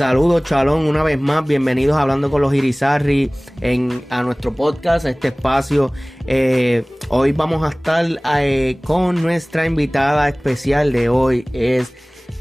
Saludos, Chalón, una vez más. Bienvenidos a Hablando con los Irizarri en, a nuestro podcast, a este espacio. Eh, hoy vamos a estar eh, con nuestra invitada especial de hoy. Es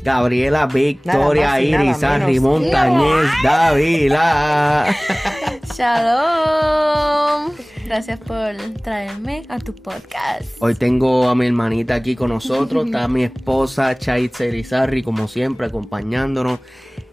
Gabriela Victoria Irizarri Montañez Davila. Shalom. Gracias por traerme a tu podcast. Hoy tengo a mi hermanita aquí con nosotros. Está mi esposa Chaitza Irizarri, como siempre, acompañándonos.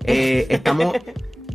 Eh, estamos,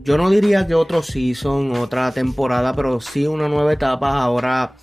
yo no diría que otro season, otra temporada, pero sí una nueva etapa. Ahora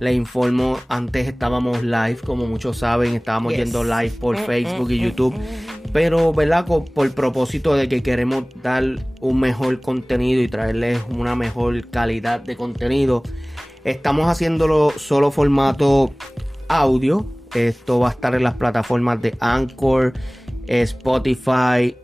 le informo, antes estábamos live, como muchos saben, estábamos yendo live por Facebook y YouTube. Pero, ¿verdad? Por propósito de que queremos dar un mejor contenido y traerles una mejor calidad de contenido, estamos haciéndolo solo formato audio. Esto va a estar en las plataformas de Anchor, Spotify,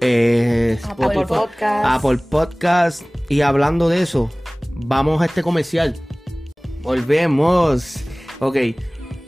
eh, Apple Podcast. Apple Podcast. Y hablando de eso, vamos a este comercial. Volvemos. Ok.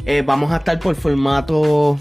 Eh, vamos a estar por formato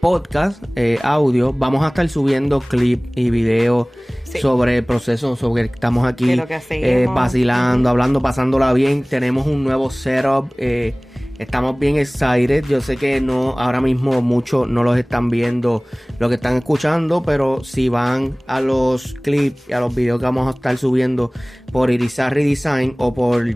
podcast, eh, audio. Vamos a estar subiendo clip y video Sí. sobre el proceso, sobre que estamos aquí que eh, vacilando, hablando, pasándola bien. Tenemos un nuevo setup. eh, estamos bien excited. Yo sé que no, ahora mismo muchos no los están viendo, lo que están escuchando, pero si van a los clips y a los videos que vamos a estar subiendo por Irizarry Design o por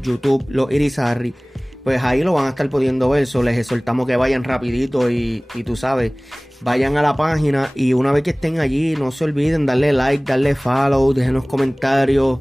YouTube, los Irizarry, pues ahí lo van a estar pudiendo ver. So, les exhortamos que vayan rapidito y, y tú sabes, vayan a la página y una vez que estén allí, no se olviden darle like, darle follow, déjenos comentarios.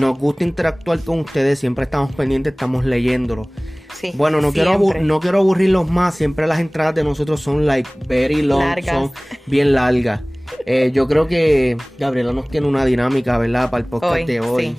Nos gusta interactuar con ustedes, siempre estamos pendientes, estamos leyéndolo. Sí, Bueno, no quiero, no quiero aburrirlos más. Siempre las entradas de nosotros son like very long, Largas. son bien largas. Eh, yo creo que Gabriela nos tiene una dinámica, ¿verdad? Para el podcast Hoy, de hoy.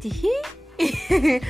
sí.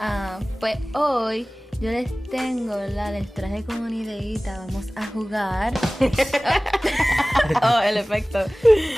Ah, pues hoy yo les tengo, ¿verdad? Les traje como una ideita. Vamos a jugar. oh, el efecto.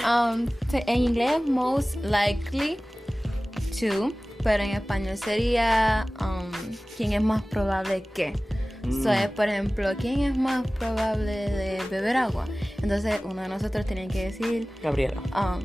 Um, so, en inglés, most likely to. Pero en español sería um, quién es más probable que. So, es, por ejemplo, ¿quién es más probable de beber agua? Entonces, uno de nosotros tiene que decir, Gabriela. um,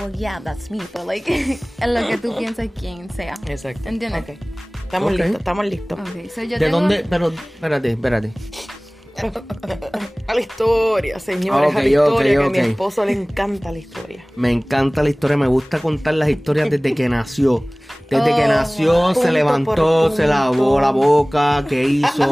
well, yeah, that's me, but like, es lo que tú piensas quién sea. Exacto. ¿Entiendes? Ok. Estamos Ok. listos, estamos listos. Ok, so yo ¿De tengo- dónde? Pero, espérate, espérate. A la historia, señores. Ok, a la historia, que a mi esposo le encanta la historia. Me encanta la historia, me gusta contar las historias desde que nació. Desde que Oh, nació, se levantó, se lavó la boca, qué hizo,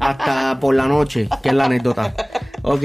hasta por la noche, que es la anécdota. Ok,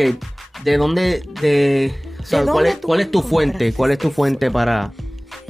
¿de dónde, de, o sea, ¿De cuál, dónde es, tú cuál es tu fuente? ¿Cuál es tu fuente para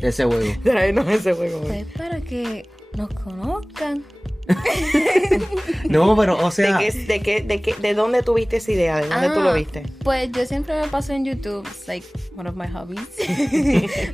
ese juego? Tráenos ese juego. Pues para que nos conozcan. No, pero, o ¿De, sea, qué, de, qué, de, qué, ¿De dónde tuviste esa idea? ¿De dónde tú Ah, lo viste? Pues yo siempre me paso en YouTube, it's like one of my hobbies.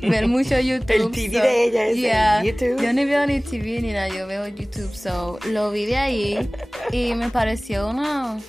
Ver mucho YouTube. El TV de ella es el yeah, YouTube. Yo no veo ni TV ni nada, yo veo YouTube. So lo vi de ahí y me pareció una.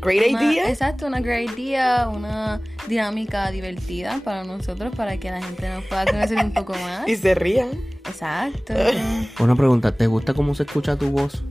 Great una- idea. Exacto, una great idea, una dinámica divertida para nosotros, para que la gente nos pueda conocer un poco más. Y se rían. Exacto. una pregunta, ¿te gusta cómo se escucha tu voz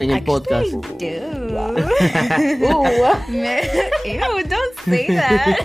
en el podcast? Uh, ah. Me, ew, don't say that.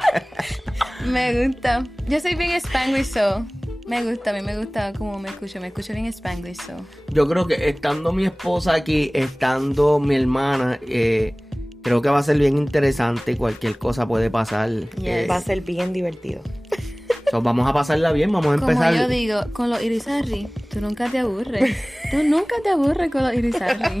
me gusta. Yo soy bien Spanglish, so. Me gusta, a mí me gusta cómo me escucho. Me escucho bien Spanglish, so. Yo creo que estando mi esposa aquí, estando mi hermana, eh, creo que va a ser bien interesante. Cualquier cosa puede pasar. eh, Va a ser bien divertido. so, vamos a pasarla bien, vamos a Como empezar. yo digo, con los irisarri, tú nunca te aburres. Tú nunca te aburres con los irisarri.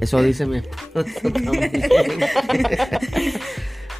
Eso dice mi esposa.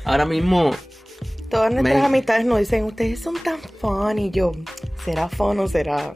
Ahora mismo, Todas nuestras Me- amistades nos dicen, ustedes son tan fun. Y yo, ¿será fun o será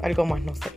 algo más? No sé.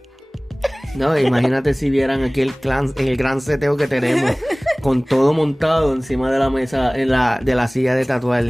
no, imagínate si vieran aquí el, clan, el gran seteo que tenemos, con todo montado encima de la mesa, en la, de la silla de tatuar.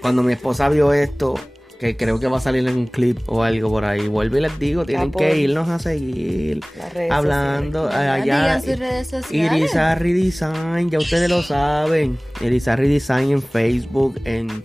Cuando mi esposa vio esto, que creo que va a salir en un clip o algo por ahí, vuelvo y les digo, tienen que irnos a seguir, Las redes hablando sociales. allá. Digan sus redes sociales. Irizarry Design, ya ustedes lo saben. Irizarry Design en Facebook, en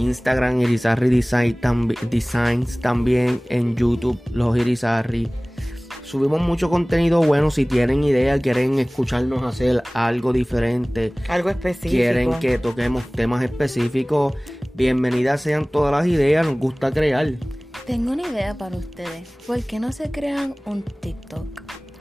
Instagram, Irizarry Design tambi- Designs también en YouTube, los Irizarry. Subimos mucho contenido bueno. Si tienen idea, quieren escucharnos hacer algo diferente, Algo específico. quieren que toquemos temas específicos, Bienvenidas sean todas las ideas, nos gusta crear. Tengo una idea para ustedes. ¿Por qué no se crean un TikTok?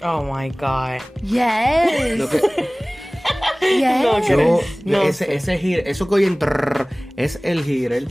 Oh my god. Yes. Lo que- yes. No, yo, No ese, ese gir- eso que oyen trrr, es el girer.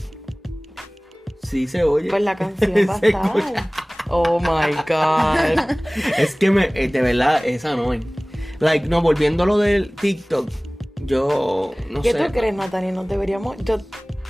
Sí se oye. Pues la canción va a estar. Oh my god. Es que me, eh, de verdad, esa no es. Like, no, volviendo a lo del TikTok, yo no ¿Qué sé. tú crees, Natalia? ¿No deberíamos.? Yo,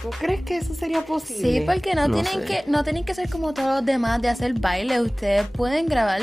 ¿Tú crees que eso sería posible? Sí, porque no, No tienen sé. que no tienen que ser como todos los demás de hacer baile. Ustedes pueden grabar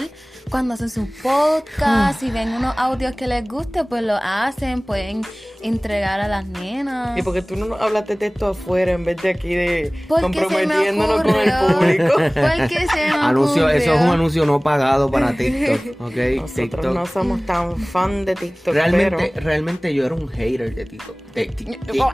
cuando hacen su podcast, si ven unos audios que les guste, pues lo hacen, pueden entregar a las nenas. ¿Y porque tú no nos hablaste de esto afuera en vez de aquí de comprometiéndonos con el público? Porque se me Anuncio, eso es un anuncio no pagado para TikTok, ¿ok? Nosotros TikTok. no somos tan fan de TikTok, Realmente, pero... realmente yo era un hater de TikTok. De TikTok.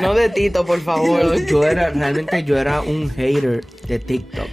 No de Tito, por favor. Yo era, realmente yo era un hater de TikTok.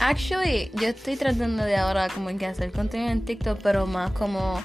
Actually, yo estoy tratando de ahora como que hacer contenido en TikTok, pero más como...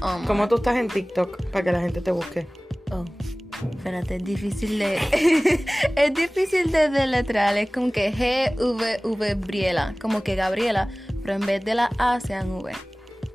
um, ¿Cómo tú estás en TikTok para que la gente te busque? Oh, espérate, es difícil de... es difícil de deletrear, es como que G-V-V Briela, como que Gabriela, pero en vez de la A sean V.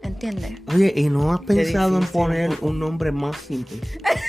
¿Entiendes? Oye, ¿y no has pensado en poner un nombre más simple?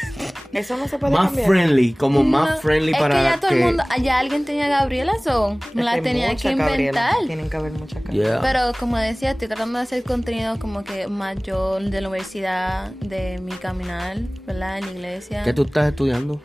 Eso no se puede Más cambiar. friendly, como más friendly es para que ya todo que... el mundo, ya alguien tenía Gabriela, so me Es la que tenía que Gabriela. inventar. Tienen que haber muchas Gabriela. Yeah. Pero como decía, estoy tratando de hacer contenido como que más yo de la universidad, de mi caminar, ¿verdad? En la iglesia. ¿Qué tú estás estudiando?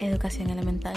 Educación elemental.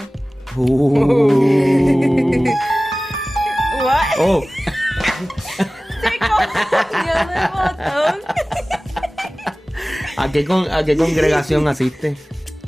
Uh. oh, Botón. ¿a qué, con- ¿a qué congregación asiste?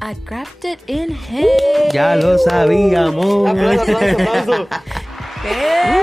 I grabbed it in hand. Ya lo sabíamos. Aplauso, aplauso, aplauso. Eh.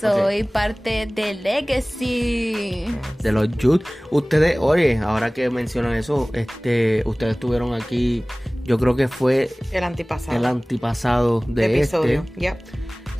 Soy parte de Legacy. De los youth. Ustedes, oye, ahora que mencionan eso, este, ustedes estuvieron aquí, yo creo que fue El antipasado. el antipasado de episodio. este. Yep.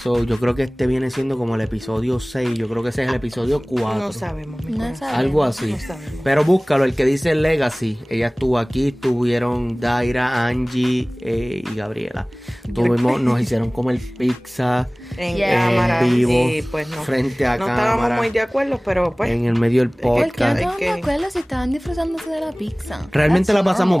So, yo creo que este viene siendo como el episodio 6. Yo creo que ese es el episodio 4. No sabemos, mi No sabemos. Algo así. No sabemos. Pero búscalo, el que dice Legacy. Ella estuvo aquí, estuvieron Daira, Angie eh, y Gabriela. Tuvimos, nos hicieron comer pizza En Yeah. cámara. en vivo, sí, pues no. frente a no cámara, estábamos muy de acuerdo, pero pues en el medio del ¿Por qué podcast. No que- me acuerdo si estaban disfrutándose de la pizza? Realmente That's la pasamos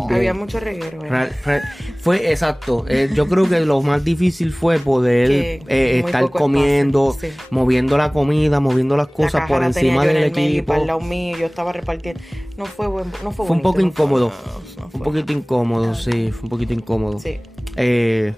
normal. bien. había mucho reguero. ¿eh? Real- real- fue exacto. Eh, yo creo que lo más difícil fue poder Que eh, estar poco comiendo, espacio, sí. moviendo la comida, moviendo las La cosas por encima yo en del medio equipo. para el lado mío, yo estaba repartiendo. No fue buen, no fue Fue un poco no incómodo. no, no Un fue. poquito incómodo, sí, fue un poquito incómodo. Sí. Eh,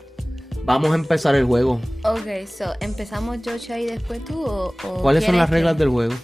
vamos a empezar el juego. Ok, so, ¿empezamos Joshua y después tú o, o ¿Cuáles son las que- reglas del juego?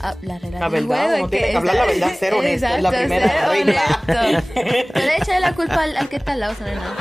Ah, las reglas La del verdad, juego uno tiene que hablar la verdad, ser honesto, es la primera regla. honesto. Puedes echarle la culpa al, al que está al lado, Selena.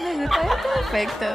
Me gusta perfecto.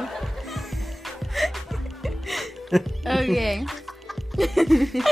Ok.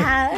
Ah,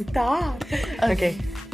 Está. ok.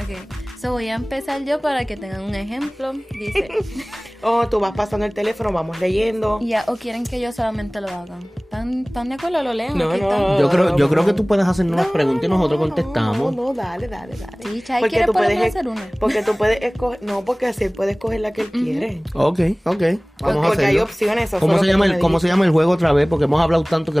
Ok. So voy a empezar yo para que tengan un ejemplo. Dice, Oh, tú vas pasando el teléfono, vamos leyendo. ya, o quieren que yo solamente lo haga. ¿Están, están de acuerdo? ¿Lo leen? No, Aquí no. están. Yo creo, yo creo que tú puedes No, hacernos las preguntas y nosotros no, contestamos. No, no, dale, dale, dale. Sí, Chay quiere tú puedes, hacer una. porque tú puedes escoger, no, porque así él puede escoger la que él quiere. Ok, ok. Vamos a porque hay hacerlo. opciones. ¿Cómo se, llama el, ¿Cómo se llama el juego otra vez? Porque hemos hablado tanto que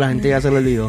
la gente ya se lo olvidó.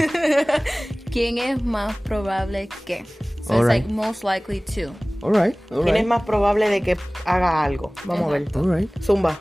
¿Quién es más probable que? So Alright. it's like most likely to. Alright, ¿Quién es más probable de que haga algo? Vamos a ver. Alright. Zumba.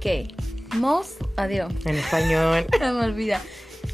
¿Qué? Most, adiós. En español. Se me olvida.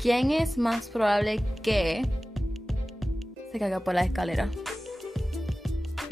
¿Quién es más probable que se caiga por la escalera?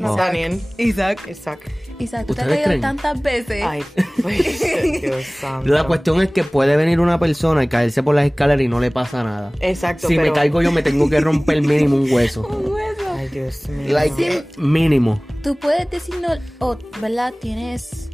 Oh. Daniel. Isaac. Isaac. Isaac, tú te has ¿Ustedes caído creen? tantas veces. Ay, pues, Dios santo. La cuestión es que puede venir una persona y caerse por las escaleras y no le pasa nada. Exacto, Si me caigo yo me tengo que romper mínimo un hueso. Un hueso. Dios mío. Like, mínimo. Tú puedes decirnos, oh, ¿verdad? Tienes,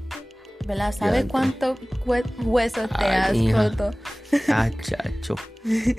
¿verdad? ¿Sabes Ya, cuántos hue- huesos te Ay, has hija. roto? Ah, chacho.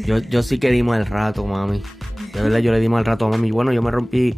Yo, yo sí que di mal rato, mami. De verdad, yo le di mal rato a mami. Bueno, yo me rompí,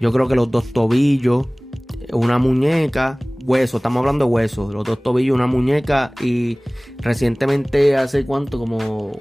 yo creo que los dos tobillos, una muñeca, hueso. Estamos hablando de huesos. Los dos tobillos, una muñeca. Y recientemente, hace cuánto, como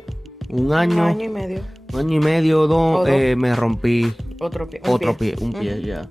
un Un año, año y medio. Un año y medio, dos, O dos. eh, me rompí Otro pie. un otro pie, un pie, ya.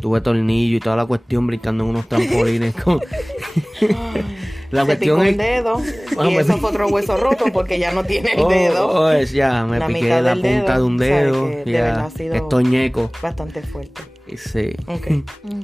Tuve tornillo y toda la cuestión brincando en unos trampolines. con- la Se cuestión es... el dedo. Bueno, y me eso fue otro hueso roto porque ya no tiene el Oh, dedo. oh, es ya, me La piqué la punta dedo, de un o sea, dedo. que de ya, verdad ha sido- estoy ñeco. Bastante fuerte. Sí. Ok.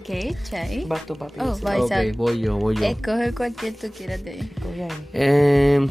Ok, Chay. Vas tú, papi. Oh, sí. va. Ok, Isaac. voy yo, voy yo. Escoge cualquier tú quieras de ahí. Eh,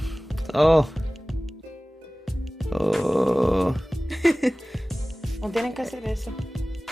oh. Oh. No tienen que hacer eso.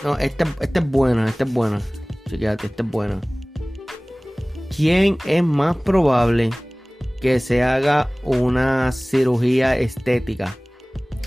No, esta, esta es buena, esta es buena. Chequéate, esta es buena. ¿Quién es más probable que se haga una cirugía estética?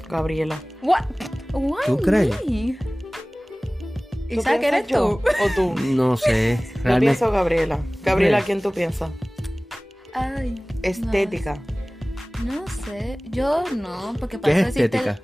Gabriela. What? Why ¿Tú crees? me? ¿Tú Isaac, ¿eres yo tú? ¿O tú? No sé. Yo Realmente. pienso Gabriela. Gabriela? ¿quién tú piensas? Ay, Estética. no sé. Yo no, porque ¿Qué para es eso existe estética?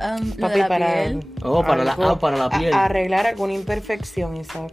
el- um, Papi, la para. piel. Oh, para la- algo- ah, para la a- piel. arreglar alguna imperfección, Isaac.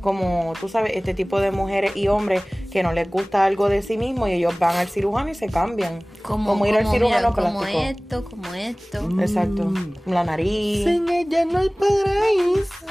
Como tú sabes, este tipo de mujeres y hombres que no les gusta algo de sí mismo y ellos van al cirujano y se cambian. Como, ir al como, cirujano mira, como plástico. esto, como esto. Mm. Exacto. La nariz. Sin ella no hay paraíso.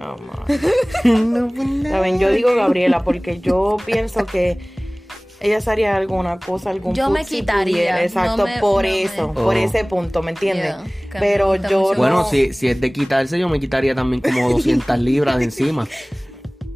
Oh, my. Saben, yo digo Gabriela porque yo pienso que ella haría alguna cosa, algún Yo me si quitaría, pudiera. Exacto, no me- por no me- eso, Oh. por ese punto, ¿me entiendes? Yeah, que me Pero yo no. Bueno, si, si es de quitarse, yo me quitaría también como 200 libras de encima.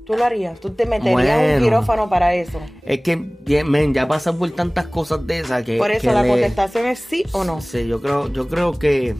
Tú lo harías, tú te meterías Bueno. un quirófano para eso. Es que, men, ya pasa por tantas cosas de esas que. Por eso que la le- contestación es sí o no. Sí, yo creo, yo creo que.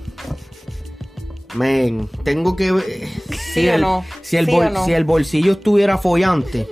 Men, tengo que ver. Si, ¿Sí o el, no? si, el ¿Sí bol- o no? si el bolsillo estuviera follante,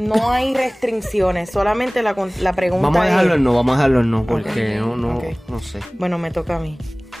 No hay restricciones, solamente la, con- la pregunta vamos a dejarlo es... en no, vamos a dejarlo en no, porque no, no, no sé. Bueno, me toca a mí.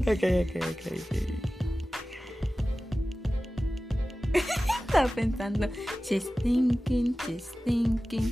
ok, ok, ok. ok. Estaba pensando, she's thinking, she's thinking.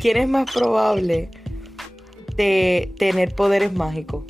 ¿Quién es más probable de tener poderes mágicos?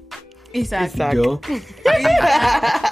Isaac. Isaac. Yo,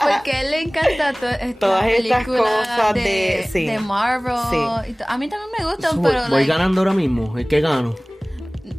Porque a él le encanta to- esta Todas estas cosas de, de- sí. de Marvel. Sí. A mí también me gustan, voy, pero voy like, ganando ahora mismo, es que gano.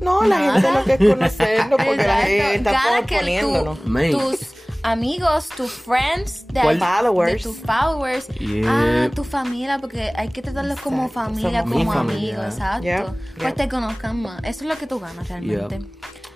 No, la Nada. gente lo que es conocernos porque la Exacto. gente está Gana que poniéndonos. tus amigos, tus friends, de. Followers. de tus followers, Yep. ah, tu familia, porque hay que tratarlos como Exacto, familia, somos como mi familia. amigos, exacto. Yep, Pues yep. te conozcan más. Eso es lo que tú ganas realmente.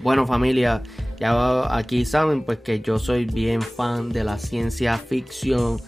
Bueno, familia, ya aquí saben pues que yo soy bien fan de la ciencia ficción,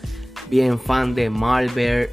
bien fan de Marvel,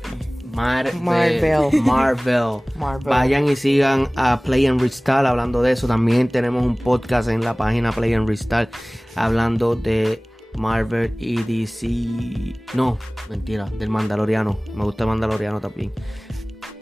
Marvel, Marvel. Marvel. Marvel. Vayan y sigan a Play and Restart hablando de eso. También tenemos un podcast en la página Play and Restart hablando de Marvel y DC. No, mentira, del Mandaloriano. Me gusta el Mandaloriano también.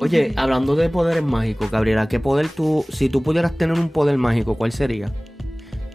Oye, hablando de poderes mágicos, Gabriela, ¿qué poder tú, si tú pudieras tener un poder mágico, cuál sería?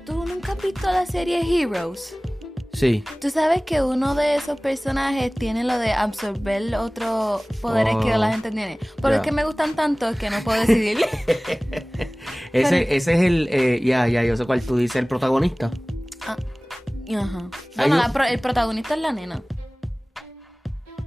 ¿Tú nunca has visto la serie Heroes? Sí. Tú sabes que uno de esos personajes tiene lo de absorber otros poderes que Oh. la gente tiene. Pero es que me gustan tanto que no puedo decidir. Ese, ese es el, eh, ya, ya, yo sé cuál tú dices, el protagonista. Ah, Ajá. Un- la pro- el protagonista es la nena.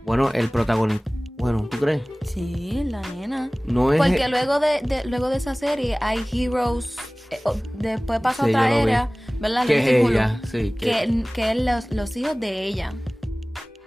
Bueno, el protagonista. Bueno, ¿tú crees? Sí, la nena. No es. Porque luego de, de- luego de esa serie hay Heroes. eh, o- después pasa Sí, otra era, ¿verdad? Que es ella, sí, que- Que, es los, los hijos de ella.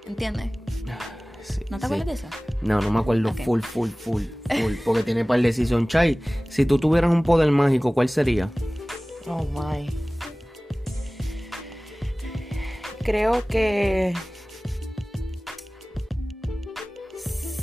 ¿Entiendes? Sí, ¿No te sí. acuerdas de eso? No, no me acuerdo full, full, full, full. Porque tiene par de season Chai. Si tú tuvieras un poder mágico, ¿cuál sería? Oh my. Creo que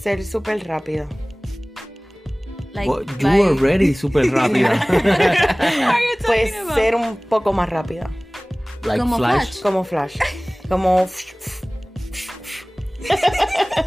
ser súper rápida. Like, Well, you like- were ready super rápida. Pues ser un poco más rápida. like Como Flash. Flash. Como Flash. Como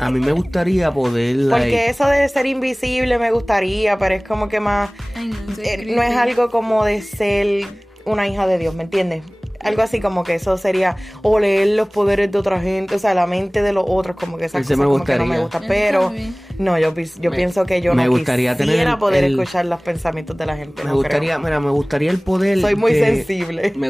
A mí me gustaría poder, porque like, eso de ser invisible me gustaría, pero es como que más Ay, no, eh, no es algo como de ser una hija de Dios, ¿me entiendes? Algo así como que eso sería o leer los poderes de otra gente, o sea, la mente de los otros, como que cosas me como que no me gusta, pero no, yo, yo Me- pienso que yo me no gustaría tener quisiera el- poder el- escuchar los pensamientos de la gente. me no gustaría, creo. mira, me gustaría el poder. Soy muy de- sensible. Me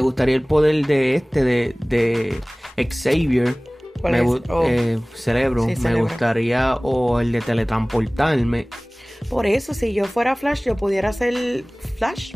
gustaría el poder de este, de, de Xavier. ¿Cuál Me es? Oh. eh, cerebro. Sí, Me cerebro. gustaría, o el de teletransportarme. Por eso, si yo fuera Flash, yo pudiera ser Flash.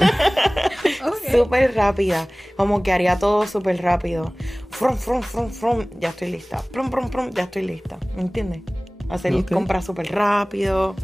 Ok. Súper rápida. Como que haría todo súper rápido. Frum, frum, frum, frum. Ya estoy lista. Frum, frum, frum. Ya estoy lista. ¿Me entiendes? Hacer compras súper rápido.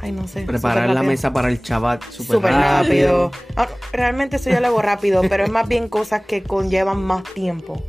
Ay, no sé. Preparar la mesa para el chabat súper rápido. rápido. Ah, realmente eso yo lo hago rápido, pero es más bien cosas que conllevan más tiempo.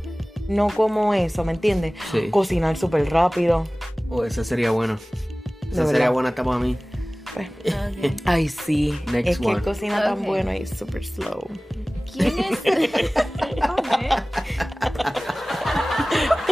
No como eso, ¿me entiendes? Sí. Cocinar súper rápido. Oh, esa sería buena. Esa sería buena hasta para mí. Pues, Ok. Ay, sí. Next es que one. él cocina tan Ok. bueno y es súper slow. ¿Quién es?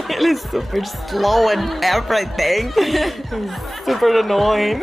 Él es súper slow and everything. Súper annoying.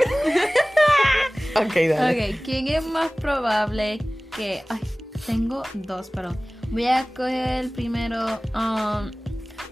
ok, dale. Ok, ¿quién es más probable que... Ay, tengo dos, pero voy a coger el primero. um,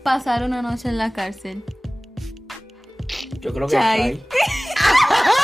pasar una noche en la cárcel. Yo creo que Chai. Chai.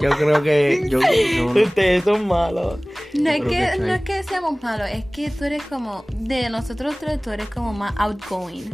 Yo creo que yo, yo no. Ustedes son malos. No es, que, que no es que seamos malos, es que tú eres como... De nosotros tres, tú eres como más outgoing.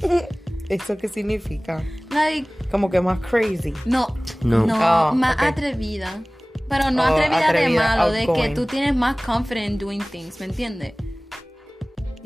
¿Eso qué significa? Like, Como que más crazy. no, No. no, Ah, más atrevida. Pero no Oh, atrevida, de malo, de que tú tienes más confidence in doing things, ¿me entiendes?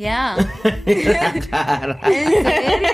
Ya. Cara. ¿En serio?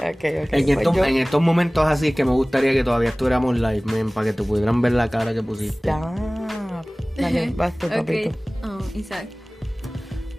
Ok, ok. En, pues estos, yo- en estos momentos así es que me gustaría que todavía estuviéramos live, men, para que te pudieran ver la cara que pusiste. Stop. Dale, vas tú, papito. Oh, Isaac.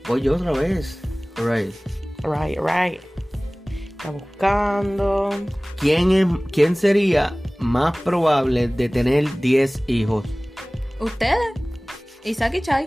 Voy yo otra vez. Alright. Right, right. Está buscando. ¿Quién, es, ¿Quién sería más probable de tener 10 hijos? ¿Ustedes? Isaac y Chai.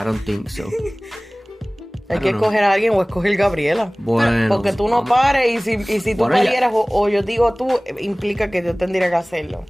I don't think so. Hay que know. escoger a alguien o escoger Gabriela. Bueno. Porque tú no pares y si, y si tú Bueno, parieras o, o yo digo tú, eh, implica que yo tendría que hacerlo.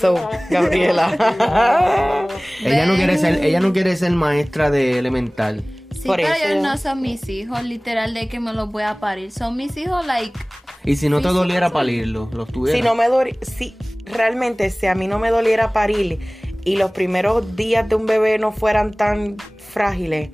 So, Gabriela. Ella no quiere ser, ella no quiere ser maestra de elemental. Sí, Por pero eso ellos no son mis hijos, literal, de que me los voy a parir. Son mis hijos, like. Y si no te doliera sí. parirlo, los tuviera. si no me doli- si realmente si a mí no me doliera parir y los primeros días de un bebé no fueran tan frágiles,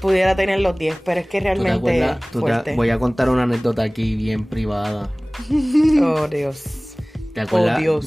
pudiera tener los 10, pero es que ¿Tú te realmente acuerdas? Tú te- fuerte. voy a contar una anécdota aquí bien privada. Oh, Dios. ¿Te acuerdas? Oh, Dios.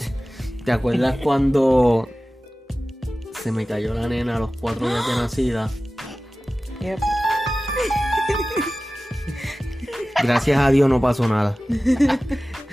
¿Te acuerdas cuando se me cayó la nena a los cuatro días de nacida? Yep. Gracias a Dios no pasó nada.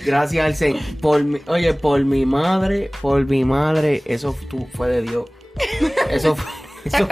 Gracias al Señor. Por mi, oye, por mi madre, por mi madre, eso tu- fue de Dios. Eso fue, eso,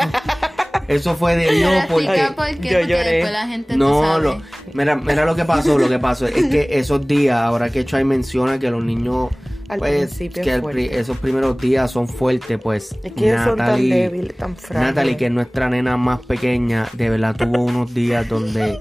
eso fue de Dios porque... explica por qué, yo lloré. después la gente no, No, sabe. lo, mira, mira lo que pasó, lo que pasó es que esos días, ahora que Chai menciona que los niños, Al pues, que el esos primeros días son fuertes, pues, Es que ellos son tan débiles, tan frágiles. Natalie, que es nuestra nena más pequeña, de verdad tuvo unos días donde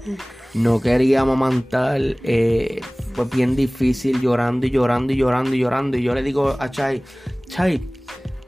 no quería amamantar, eh, fue bien difícil, llorando y llorando y llorando y llorando, y yo le digo a Chai, Chai,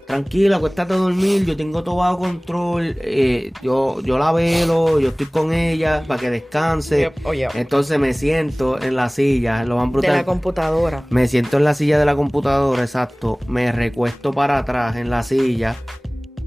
tranquila, acuéstate a dormir, yo tengo todo bajo control, eh, yo, yo la velo, yo estoy con ella para que descanse. Yep, oh. Entonces me siento en la silla, lo van de brutal. la computadora. Me siento en la silla de la computadora, exacto. Me recuesto para atrás en la silla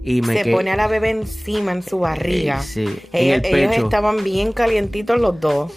y me Se pone a la bebé encima en su barriga. Eh, sí, en Ella- el ellos pecho. estaban bien calientitos los dos.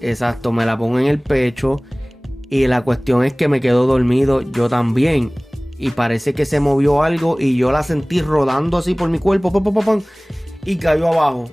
Exacto, me la pongo en el pecho y la cuestión es que me quedo dormido yo también. Y parece que se movió algo y yo la sentí rodando así por mi cuerpo pam, y cayó abajo.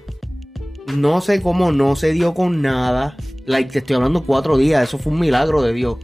No sé cómo no se dio con nada. Like, te estoy hablando cuatro días, eso fue un milagro de Dios.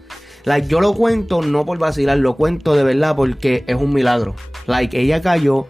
Like, yo lo cuento no por vacilar, lo cuento de verdad porque es un milagro. Like, ella cayó,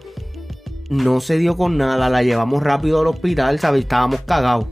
no se dio con nada, la llevamos rápido al hospital, ¿sabes? Estábamos cagados.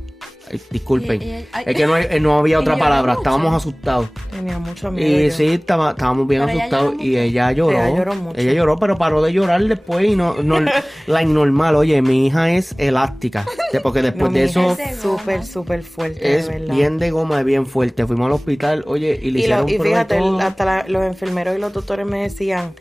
Ay, disculpen. Y- y- ay- es que no, hay- no había otra palabra, mucho. estábamos asustados. Tenía mucho miedo. Y yo. sí, estaba- estábamos bien Pero asustados. Y mucho. ella lloró. Ella lloró mucho. Ella lloró, pero paró de llorar después. Y no, no la normal. Oye, mi hija es elástica. Porque después No, de eso súper, súper fuerte, es de verdad. bien de goma, es bien fuerte. Fuimos al hospital, oye, y le Y, lo- hicieron prueba y fíjate, todo. hasta la- los enfermeros y los doctores me decían,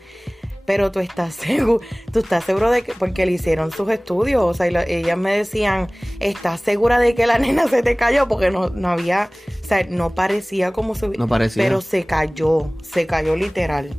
pero tú estás seguro, tú estás seguro de que, porque le hicieron sus estudios, o sea, y ellas me decían, ¿estás segura de que la nena se te cayó? Porque no, no había, o sea, no parecía como se No parecía. pero se cayó, se cayó literal.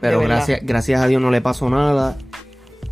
Pero gracias, gracias a Dios no le pasó nada.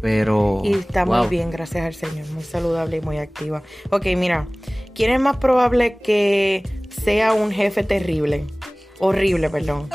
Pero. Y está wow. muy bien, gracias al Señor, muy saludable y muy activa. Ok, mira, ¿quién es más probable que sea un jefe terrible. Horrible, perdón.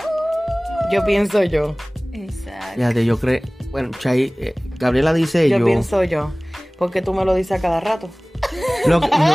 Yo pienso yo. Fíjate, yo creo. Bueno, Chay, eh, Gabriela dice Yo yo. pienso yo. Porque tú me lo dices a cada rato. Lo que- no,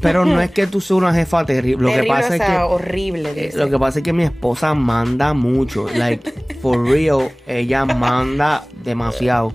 pero no es que tú seas una jefa terrible. Lo que pasa o es que. horrible. eh, lo que pasa es que mi esposa manda mucho. Like, for real, ella manda demasiado.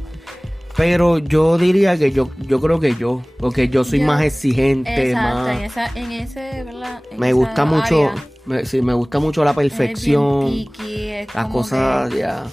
Pero yo diría que yo, yo creo que yo, porque yo soy Yo- más exigente, Exacto, más. en, esa, en ese, ¿verdad? En Me esa gusta mucho, me, sí, me gusta mucho la perfección, Es bien picky, es las cosas, que ya.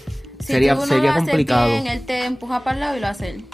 Si sería tú no sería lo haces complicado. bien, él te empuja para el lado y lo hace él.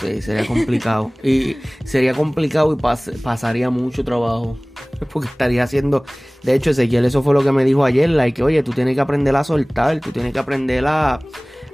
Sí, sería complicado. y sería complicado y pas- pasaría mucho trabajo. Porque estaría haciendo. De hecho, Ezequiel, eso fue lo que me dijo ayer. Like, oye, tú tienes que aprender a soltar, tú tienes que aprender a,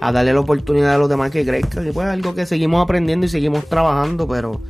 a darle la oportunidad a los demás que crezcan. Y pues algo que seguimos aprendiendo y seguimos trabajando, pero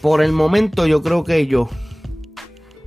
por el momento yo creo que yo.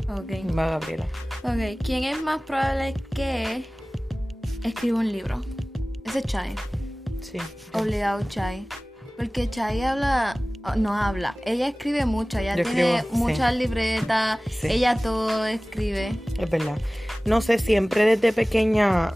Ok. Va, Gabriela. Ok, ¿quién es más probable que escriba un libro? Ese es Chai. Sí. Obligado Chai. Porque Chai habla, oh, no habla, ella escribe mucho, ella Yo tiene escribo, sí. muchas libretas, Sí. ella todo escribe. Es verdad. No sé, siempre desde pequeña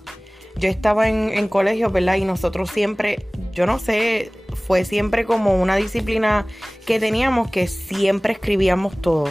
yo estaba en, en colegio, ¿verdad? Y nosotros siempre, yo no sé, fue siempre como una disciplina que teníamos que siempre escribíamos todo.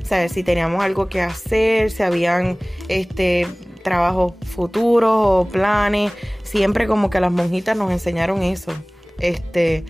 O sea, si teníamos algo que hacer, si habían este trabajos futuros o planes, siempre como que las monjitas nos enseñaron eso. Este,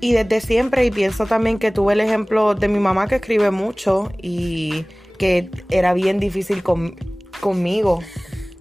y desde siempre, y pienso también que tuve el ejemplo de mi mamá que escribe mucho y que era bien difícil con- conmigo.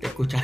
Escucha.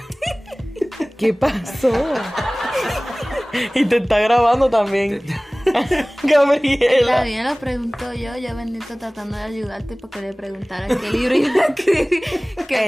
¿Qué pasó? y te está grabando también. Gabriela. bien, lo pregunto yo, yo bendito tratando de ayudarte porque le preguntara qué libro iba a escribir,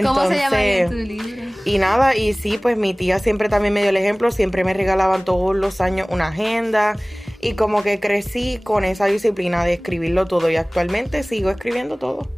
cómo se llamaría tu libro. Y nada, y sí, pues mi tía siempre también me dio el ejemplo, siempre me regalaban todos los años una agenda y como que crecí con esa disciplina de escribirlo todo y actualmente sigo escribiendo todo.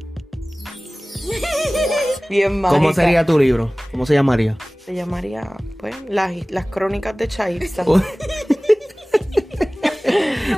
Bien mágica. ¿Cómo sería tu libro? ¿Cómo se llamaría? Se llamaría, pues, las, las crónicas de Chaitza.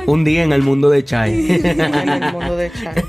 Un día en el mundo de Chai. en el mundo de Chai.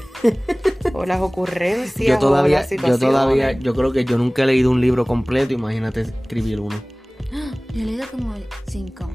O las ocurrencias. yo o todavía, las yo todavía, yo creo que yo nunca he leído un libro completo, imagínate escribir uno. Yo he leído como cinco.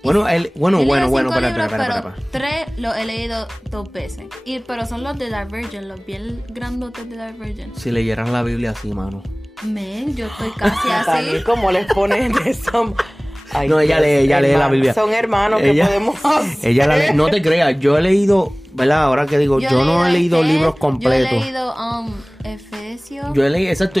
Bueno, el, bueno, he bueno, bueno, espera, libros, espera, espera. pero tres los he leído dos veces. Y, pero son los de Divergent, los bien grandotes de Divergent. Si leyeras la Biblia así, mano. Men, yo estoy casi así. ¿cómo les ponen eso? Ay, No, ella lee, ella lee la Biblia. Son hermanos que podemos hacer. Ella la lee- no te creas, yo he leído, ¿verdad? Ahora que digo, yo, no he leído libros completos. Yo he leído um, Efesios. Yo he leído, exacto,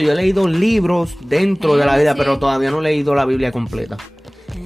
yo he leído libros dentro de la vida, Sí. pero todavía no he leído la Biblia completa.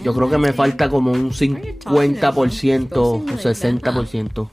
Yo creo que me falta como un 50% o 60%.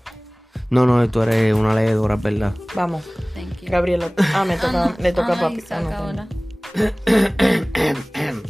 No, no, tú eres una leedora, es verdad. Vamos, Thank you. Gabriela. Ah, me toca, Ah, le toca a Ah, papi. Isaac Ah, no, ahora.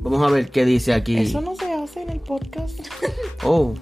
Vamos a ver qué dice aquí. Eso no se hace en el podcast. Oh,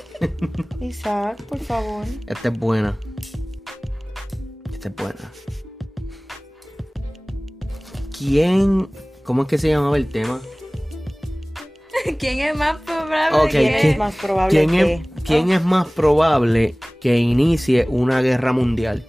Isaac, por favor. esta es buena. Esta es buena. ¿Quién? ¿Cómo es que se llamaba el tema? ¿Quién es más probable Ok, ¿Quién que- es más probable ¿Quién, que...? es, quién es más probable que inicie una guerra mundial?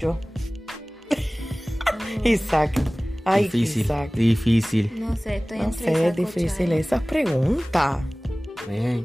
Yo. Isaac. Ay, difícil, Isaac. difícil. No sé, estoy No entre sé, es Isaac difícil Chai. esas preguntas. Man.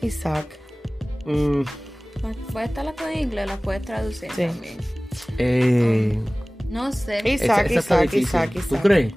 Isaac. Mm, Puedes estarlas con inglés, las puedes traducir Sí. también. eh, No sé. Isaac, esa- esa está Isaac, difícil. Isaac, ¿Tú Isaac. crees?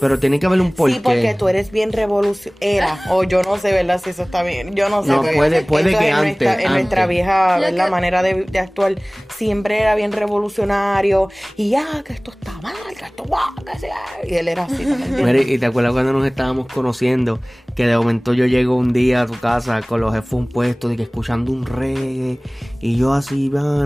Pero tiene que haber un porqué. Sí, porque tú eres bien revolucionera. O yo no sé, ¿verdad? Si eso está bien. Yo no sé. No, puede- puede que en antes, Nuestra, en nuestra vieja que- manera de, de actuar siempre era bien revolucionario. Y ya, que esto está mal, que esto guau, que sea. Y él era así. Mira, y te acuerdas cuando nos estábamos conociendo, que de momento yo llego un día a tu casa con los headphones puestos, y que escuchando un reggae, y yo así, ah,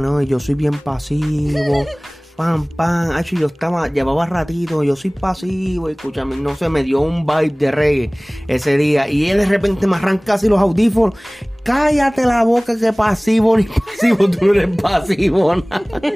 no, y yo soy bien pasivo, pam, pam, Acho, yo estaba, llevaba ratito, yo soy pasivo, escúchame, no sé, me dio un vibe de reggae ese día, y él de repente me arranca así los audífonos, cállate la boca, que pasivo, ni pasivo, tú no eres pasivo, nada.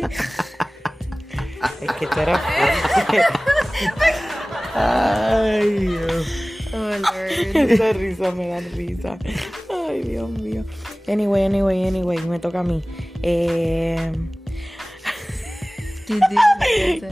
Es que tú eras. Ay, Dios. Oh. Esa risa me da risa. Ay, Dios mío. Anyway, anyway, anyway, me toca a mí. Eh...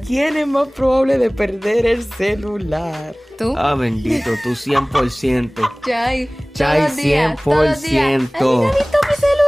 ¿Quién es más probable de perder el celular? ¿Tú? Ah, bendito, tú 100%. Chay. Chay, todos los días, todos los días. 100%. ¿Alguien ha visto mi celular?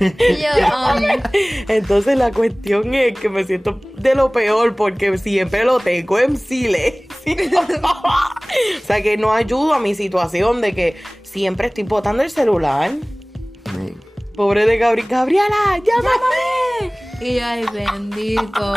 Y yo, um, Entonces la cuestión es que me siento de lo peor porque siempre lo tengo en silencio. o sea que no ayudo a mi situación de que siempre estoy botando el celular. Sí. Pobre de Gabriel. Gabriela, llámame. Y yo, ay, bendito.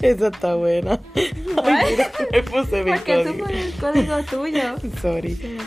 Esa está buena. Ay, mira, me puse mi ¿Por qué tú código. pones el código tuyo? Sorry.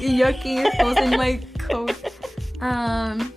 Y yo aquí posting my code. Um,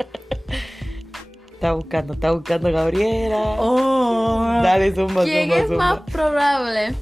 Está buscando, está buscando Gabriela. oh. Dale, zumba, ¿Quién zumba, es zumba. más probable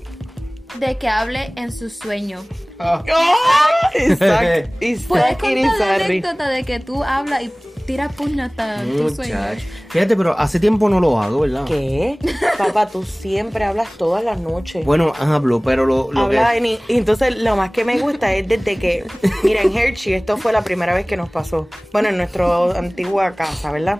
de que hable en su sueño? ¡Ah! Isaac, ¿Puedes Isaac contar la Irizarry. anécdota de que tú hablas y tiras puñata sueño? Muchacho. Fíjate, pero hace tiempo no lo hago, ¿verdad? ¿Qué? Papá, tú siempre hablas todas las noches. Bueno, hablo, pero lo, lo Habla que... en i- y entonces lo más que me gusta es desde que, mira, en Hershey, esto fue la primera vez que nos pasó. Bueno, en nuestra antigua casa, ¿verdad?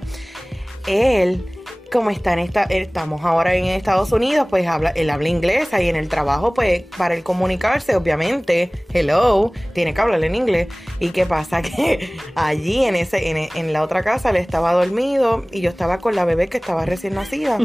Él, como está en esta, estamos ahora en Estados Unidos, pues habla, él habla inglés y en el trabajo, pues, para él comunicarse, obviamente, hello, tiene que hablar en inglés. ¿Y qué pasa? Que allí en ese, en, en la otra casa, él estaba dormido y yo estaba con la bebé que estaba recién nacida.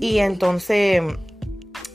Y entonces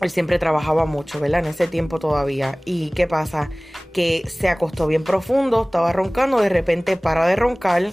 él siempre trabajaba mucho, ¿verdad? En ese tiempo todavía. ¿Y qué pasa? Que se acostó bien profundo, estaba roncando, de repente para de roncar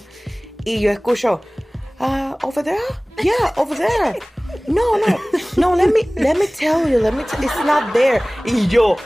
y yo escucho, ah, over there, yeah, over there. No, no, no, let me, let me tell you, let me tell it's not there. Y yo,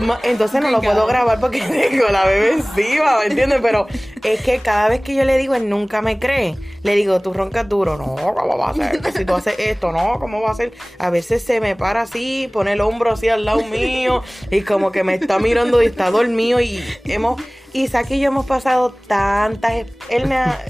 ma- entonces no lo puedo grabar porque tengo la bebé encima, ¿me entiendes? Pero es que cada vez que yo le digo, él nunca me cree. Le digo, tú roncas duro, no, ¿cómo va a ser? Si tú haces esto, no, ¿cómo va a ser? A veces se me para así, pone el hombro así al lado mío y como que me está mirando y está dormido y hemos, Isaac y yo hemos pasado tantas, él me ha,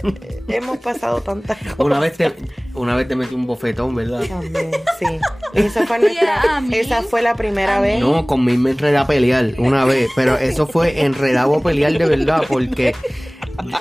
hemos pasado tantas cosas. Una vez te, una vez te metí un bofetón, ¿verdad? También, sí. Esa fue, nuestra- esa fue la primera vez. No, conmigo me enredé a pelear una vez, pero eso fue enredado a pelear de verdad, porque...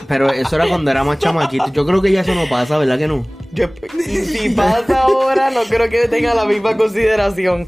Pero eso era cuando era más chamaquito. Yo creo que ya eso no pasa, ¿verdad que no? Yo- si pasa ahora, no creo que tenga la misma consideración.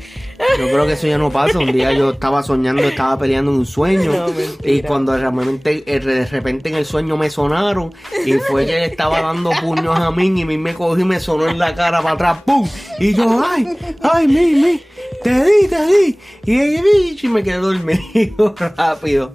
Yo creo que eso ya no pasa. Un día yo estaba soñando, estaba peleando en un sueño. No, y cuando realmente, eh, de repente en el sueño me sonaron. Y fue que él estaba dando puños a mí. Y mí me cogí y me sonó en la cara para atrás. ¡Pum! Y yo, ¡ay! ¡ay, mi, mi! ¡Te di, te di! Y, y, y me quedé dormido rápido.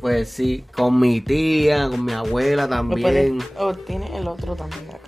Pues sí, con mi tía, con mi abuela también. puede- oh, tiene el otro también acá.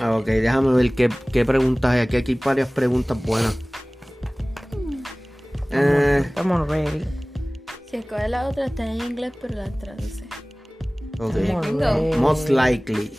Ah, ok, déjame ver qué, qué preguntas hay. Aquí aquí hay varias preguntas buenas. Eh, Estamos ready. Si escoge la otra está en inglés, pero la traduce. ok. Estamos Bingo. ready. Most likely.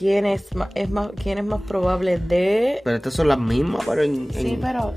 ¿Quién es, ma- es más, ¿Quién es más probable de...? Pero estas son las mismas, pero en, en- Sí, pero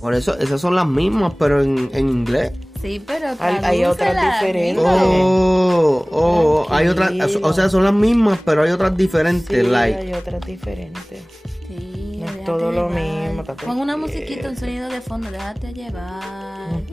Por eso, esas son las mismas, pero en, en inglés. Sí, pero Hay- hay otras diferentes. bingo. Oh, oh, hay otras, Tranquilo. o sea, son las mismas, pero hay otras diferentes, sí, like. hay otras diferentes. Sí, No es todo lo mismo, Pon una tranquilo. musiquita, un sonido de fondo, déjate llevar.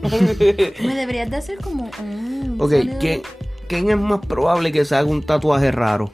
Me deberías de hacer como un Ok, ¿quién, ¿quién es más probable que se haga un tatuaje raro?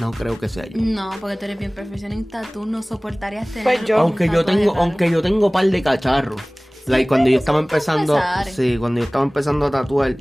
No creo que sea yo. No, porque tú eres bien profesionista, tú no soportarías tener Pues yo- aunque yo tengo, aunque yo tengo par de cacharros. Like, cuando yo estaba empezando, sí, cuando yo estaba empezando a tatuar,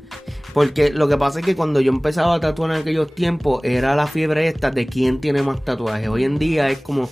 porque lo que pasa es que cuando yo empezaba a tatuar en aquellos tiempos era la fiebre esta de quién tiene más tatuajes. Hoy en día es como,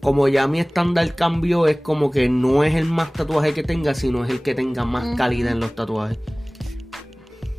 como ya mi estándar cambió, es como que no es el más tatuaje que tenga, sino es el que tenga más calidad en los tatuajes.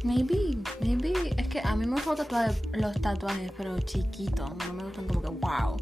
Maybe, maybe. Es que a mí me gustan los tatuajes, los tatuajes, pero chiquitos. No me gustan como que wow.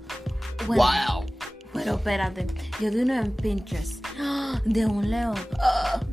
Bueno, Wow. Pero espérate, yo vi uno en Pinterest de un león.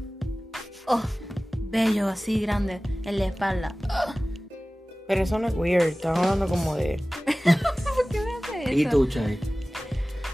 Oh, bello, así grande, en la espalda. Pero eso no es weird, estamos hablando como de... ¿Por qué me hace ¿Y eso? tú, Chay?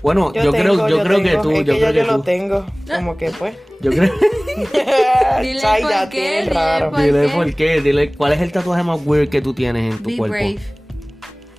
Bueno, yo, tengo, creo, yo, creo que tú, es yo que creo ya que yo lo tú. tengo, como que pues... Yo creo. Dile por ya qué, dile raro. por Dile qué. por qué, dile cuál es el tatuaje más weird que tú tienes en tu Be cuerpo. brave.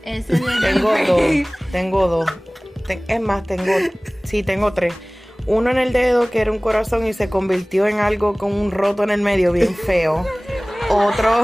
Ese es el Tengo Be dos, tengo dos. Ten- es más, tengo, sí, tengo tres. Uno en el dedo que era un corazón y se convirtió en algo con un roto en el medio bien feo. Otro,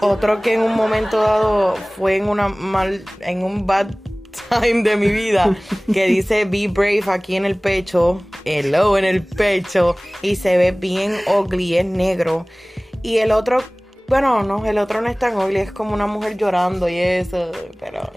Otro que en un momento dado fue en una mal, en un bad time de mi vida, que dice Be Brave aquí en el pecho, hello en el pecho, y se ve bien ugly, es negro. Y el otro, bueno, no, el otro no es tan ugly, es como una mujer llorando y eso, pero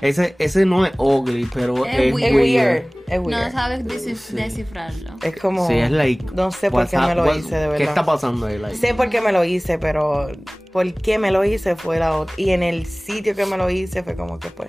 Ese, ese no es ugly, pero Es es, weird. es weird, No sabes descif- descifrarlo. Es como, Sí, es like. no sé por qué me lo what- hice, de verdad. ¿Qué está pasando ahí? Like? Sé por qué me lo hice, pero por qué me lo hice fue la otra. Y en el sitio que me lo hice fue como que pues.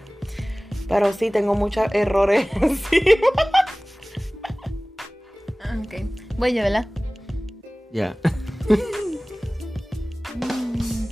Pero sí, tengo muchos errores encima. Ok. Voy yo, ¿verdad? Ya.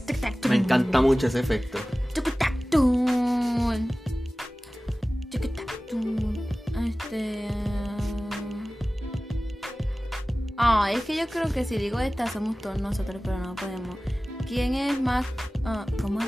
Tic-tac-tum. Me encanta mucho ese efecto. Este. Ah, es que yo creo que si digo esta somos todos nosotros, pero no podemos. ¿Quién es más. ah, ¿Cómo?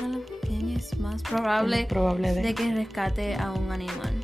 ¿Quién es más probable Probable de. de que rescate a un animal?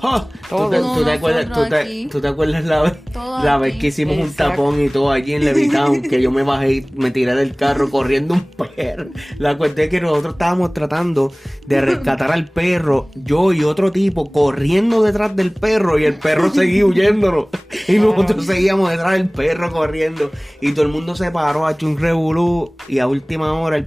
¡Ja! ¿Tú, te, tú te acuerdas, tú, te, aquí. tú te acuerdas la vez, la vez que hicimos un tapón y todo allí en Levitown? que yo me bajé y me tiré del carro corriendo un perro. La cuestión es que nosotros estábamos tratando de rescatar al perro, yo y otro tipo corriendo detrás del perro y el perro seguía huyéndonos. Y nosotros seguíamos detrás del perro corriendo. Y todo el mundo se paró, ha hecho un revolú. Y a última hora el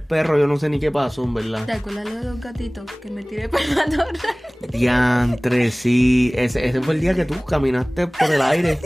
perro, yo no sé ni qué pasó, en verdad. ¿Te acuerdas lo de los gatitos que me tiré por la torre? Diantre, sí. Ese, ese fue el día que tú caminaste por el aire.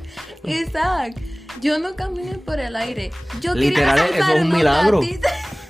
Isaac, yo no caminé por el aire. Yo Literal, eso es un milagro. Eso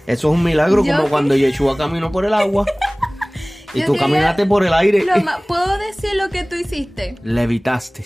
es un milagro, Yo como cuando Yeshua caminó por el agua. Y Yo tú caminaste por el aire. ¿Puedo decir lo que tú hiciste? Levitaste.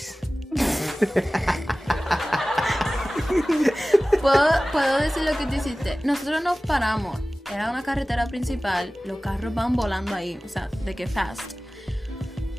¿Puedo, puedo decir lo que tú hiciste. Nosotros nos paramos. Era una carretera principal. Los carros van volando ahí. O sea, de que fast.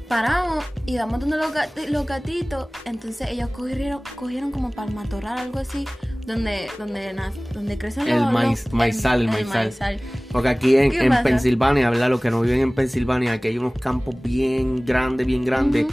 Paramos y vamos donde los, gati- los gatitos. Entonces ellos cogieron, cogieron como para el matorral, algo así. Donde, donde, donde crecen El los, maíz- los- maizal, el maizal. Porque aquí en, ¿Qué en? Pensilvania, ¿verdad? Los que no viven en Pensilvania, aquí hay unos campos bien grandes, bien grandes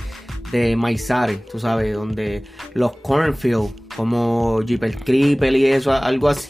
de maizares, tú sabes, donde los cornfields, como Jeepers Creeper y eso, algo así.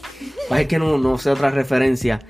Pues es que no, no sé otra referencia.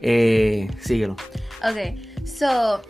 Eh, síguelo. Ok, so,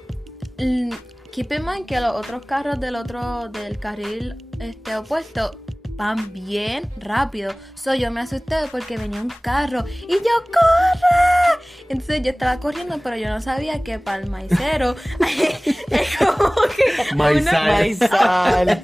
keep in mind que los otros carros del otro, del carril este opuesto van bien rápido. So, yo me asusté porque venía un carro y yo corre. Entonces yo estaba corriendo, pero yo no sabía que para el maicero es como que Maizal. Maizal.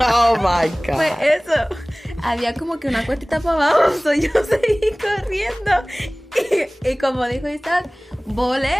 Oh my god. Pues eso, había como que una cuestita para abajo, so yo seguí corriendo y, y como dijo Isaac, volé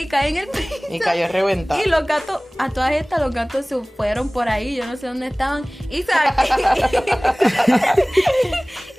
y caí en el piso. y cayó reventado. Y los gatos, a todas estas, los gatos se fueron por ahí, yo no sé dónde estaban. Isaac,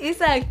Isaac,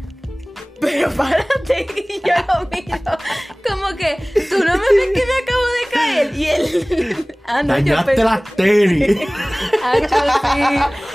pero párate. Y yo lo miro, como que tú no me ves que me acabo de caer. Y él, ah, no, yo Dañaste pensé- las tenis. Ah,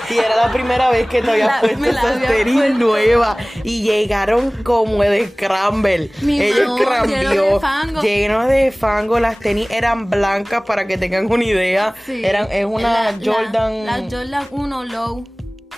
sí. Y era la primera vez que te habías La- puesto esas tenis puesto. nuevas. Y llegaron como de scramble. Mi mamá, scrambió. lleno de fango. Lleno de fango. Las tenis eran blancas para que tengan una idea. Sí. Eran, es una La- la- Jordan. La, Jordan 1 low.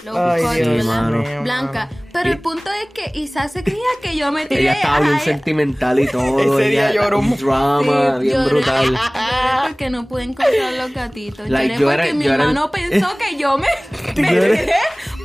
Low Ay, Dios mío, Blanca. mano. Pero Y- el punto es que Isaac se creía que yo me tiré. Ella estaba bien sentimental y todo. Ese día ella- lloró un drama sí, bien lloré. brutal. Lloré porque no pude encontrar los gatitos. Like, lloré yo porque era- mi yo era el- hermano pensó que yo me, me tiré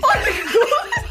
por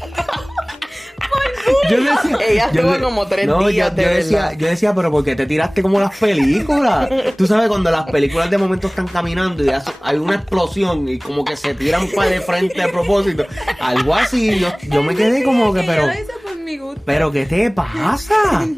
Yo decía, Ella yo estuvo de- como tres no, días, yo, de yo decía, yo decía, pero ¿por qué te tiraste como las películas? Tú sabes, cuando las películas de momento están caminando y hace- hay una explosión y como que se tiran para de frente a propósito. Algo así, yo, yo me quedé como que, pero, yo pero ¿qué te pasa?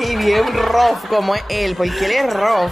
Y bien rough como es él, porque él es rough.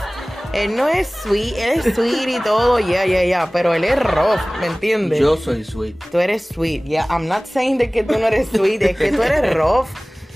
Él no es sweet, él es sweet y todo, ya, ya, ya, pero él es rough, ¿me entiendes? Yo soy sweet. Tú eres sweet, yeah. I'm not saying de que tú no eres sweet, es que tú eres rough.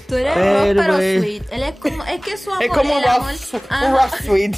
Tú eres Pero, rough, pero sweet. Él es como, es que su amor, Es como el amor, rough, ajá. rough sweet.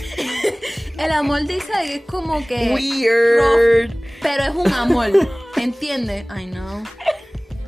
el amor de Isaac es como que Weird. rough, pero es un amor, ¿entiendes? I know.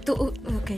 Tú, ok.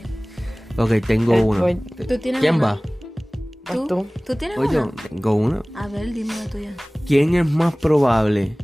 Ok, tengo voy- ¿Tú tienes ¿Quién una? va? ¿Tú? tú. ¿Tú tienes Oye, una? tengo una. A ver, dime la tuya. ¿Quién es más probable?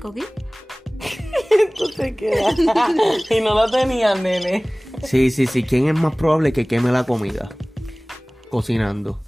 ¿Coqui? Tú te quedas. y no lo tenías, nene. Sí, sí, sí. ¿Quién es más probable que queme la comida? Cocinando.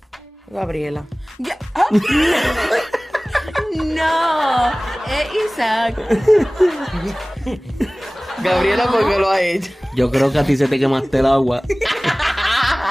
Gabriela. Ya- ¡Ah! no, es Isaac. Gabriela porque lo ha hecho. Yo creo que a ti se te quemaste el agua.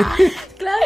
Claro,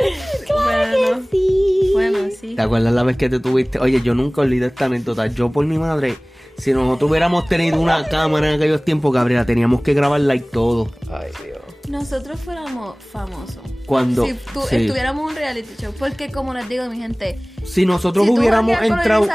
bueno, Sí. bueno, sí. ¿Te acuerdas la vez que te tuviste? Oye, yo nunca olvidé esta anécdota. Yo por mi madre, si nosotros hubiéramos tenido una cámara en aquellos tiempos, Gabriela, teníamos que grabarla y todo. Ay, Dios. Nosotros fuéramos famosos. Cuando si tu- sí. estuviéramos en un reality show. Porque como les digo, mi gente, si nosotros si tú hubiéramos entrado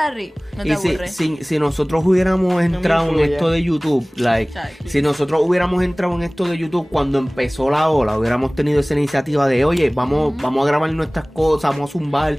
no te y si, si, si nosotros hubiéramos entrado en esto de YouTube, like, Exacto. si nosotros hubiéramos entrado en esto de YouTube cuando empezó la ola, hubiéramos tenido esa iniciativa de, oye, vamos, vamos a grabar nuestras cosas, vamos a zumbar.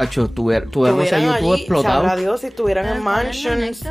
Hacho, tuvier- tuviéramos ese Estuvieran YouTube allí, explotado. sabrá Dios si estuvieran en Pero ¿cuál es la mansions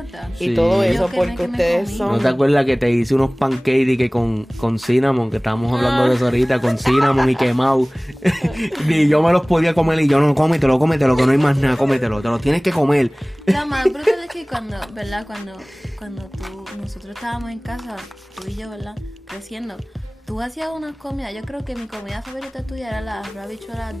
y Sí. todo eso, porque ustedes son... ¿No te acuerdas que te hice unos pancakes que con, con cinnamon, que estábamos hablando de eso ahorita, con cinnamon y quemado? y yo me los podía comer y yo no, cómetelo, cómetelo, que no hay más nada, cómetelo, te lo tienes que comer. Lo más brutal es que cuando, ¿verdad? Cuando, cuando tú, nosotros estábamos en casa, tú y yo, ¿verdad? Creciendo, tú hacías unas comidas. Yo creo que mi comida favorita tuya era la habichuelas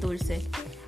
dulces.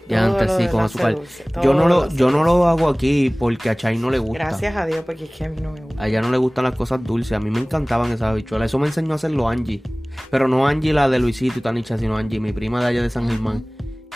Ya Todo antes lo sí, de con azúcar. dulce, Yo no, lo yo no lo hago aquí porque a Chay no le gusta. Gracias a Dios, porque es que a mí no me gusta. A ella no le gustan las cosas dulces. A mí me encantaban esas habichuelas. Eso me enseñó a hacerlo Angie. Pero no Angie la de Luisito y Tanicha, sino Angie, mi prima de allá de San Germán.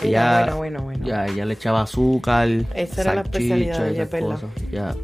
Ella, Ella, bueno, bueno, bueno. ya, ella le echaba azúcar. Esa era la especialidad de ella, cosas, Ya.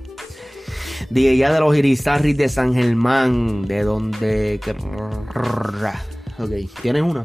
De ella de los Irizarris de San Germán. De donde. que- Ok, ¿tienes una?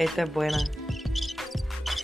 Esta es buena.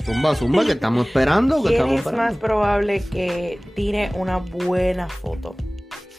Zumba, zumba, que estamos esperando. Que ¿Quién estamos es más probable que tire una buena foto?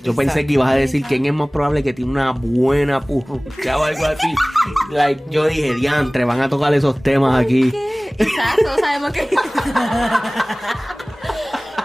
Yo pensé que ibas a decir quién es más probable que tiene una buena purrucha o algo así. like, yo dije, diantre, van a tocar esos temas aquí. ¿Qué? Exacto, sabemos que.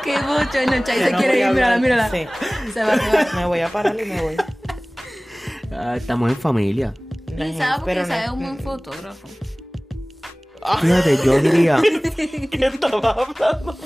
Qué mucho. No, Chay se no quiere a ir, mírala, mírala. Sí. Se va, va. Me voy a parar y me voy. Ah, estamos en familia. Y sabe porque Pero no- un buen fotógrafo. Fíjate, yo diría. ¿Qué estaba hablando?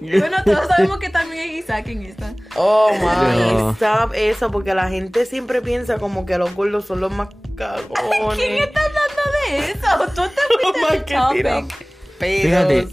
Bueno, todos sabemos que también es Isaac en esta. Oh my, No. stop eso, porque la gente siempre piensa como que los gordos son los más cagones. ¿Quién está hablando de eso? Tú te fuiste del topic. pedos. Fíjate,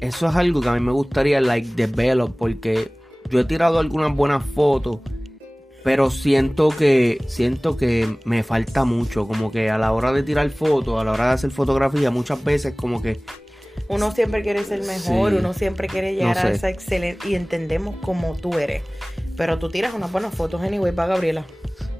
eso es algo que a mí me gustaría, like, develop, porque yo he tirado algunas buenas fotos, pero siento que, siento que me falta mucho, como que a la hora de tirar fotos, a la hora de hacer fotografía, muchas veces como que, Uno siempre quiere ser mejor, Sí. uno siempre quiere llegar No a esa excelente y entendemos como tú eres. Pero tú tiras unas buenas fotos anyway para Gabriela.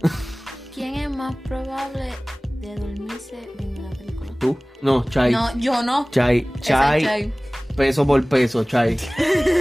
¿Quién es más probable de dormirse viendo la película? tú, no, Chai, No, yo no. Chai, Chai, Chay. peso por peso, Chai.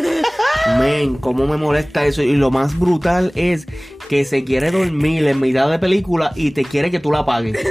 Men, cómo me molesta eso. Y lo más brutal es que se quiere dormir en mitad de película y te quiere que tú la pagues.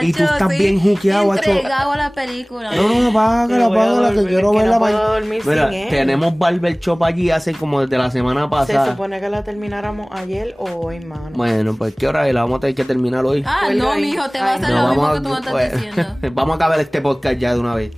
Y tú estás sí, bien juqueado, acho. Entregado a la película. No, no, apágala, Me voy a apágala, que quiero que no verla. puedo pa- dormir Mira, tenemos Barber Shop allí hace como desde la semana Se pasada. supone que la termináramos ayer o hoy, mano. Bueno, pues ¿qué hora es? La vamos a tener que terminar hoy. Ah, Cuelga no, mijo, te va a hacer no, lo mismo vamos que tú me estás pues, diciendo. vamos a acabar este podcast ya de una vez.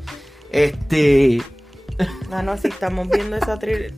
Este. No, no, si estamos viendo esa tri-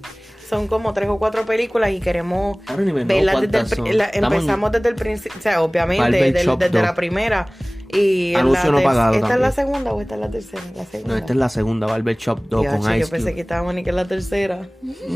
Son como tres o cuatro películas y queremos verlas desde el, la- empezamos desde el principio, o sea, obviamente desde 2. la primera y en Anuncio la no pagado ¿Esta es la segunda o esta es la tercera? La segunda. No, esta es la segunda, Barber Shop 2 Diache, con yo Ice pensé Cube. que estábamos ni que en la tercera.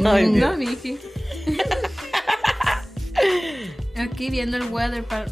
Ay, Dios. No, Miki. Aquí viendo el weather para.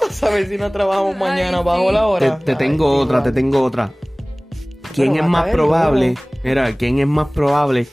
Vamos a ver si no trabajamos Ay, mañana sí. bajo la hora. te Ay, tengo sí, otra, va. te tengo otra. ¿Quién Pero es más probable? Mira, ¿quién es más probable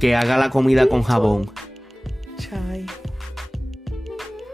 que haga la comida con jabón? Chay.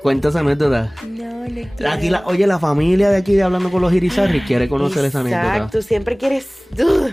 Cuenta esa anécdota. No, le La- aquí la- oye, la familia de aquí de Hablando con los Irizarry quiere conocer esa anécdota. Exacto, siempre quieres. Ugh.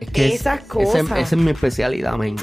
Es que es- Esas ese- cosas. Esa es mi especialidad, men.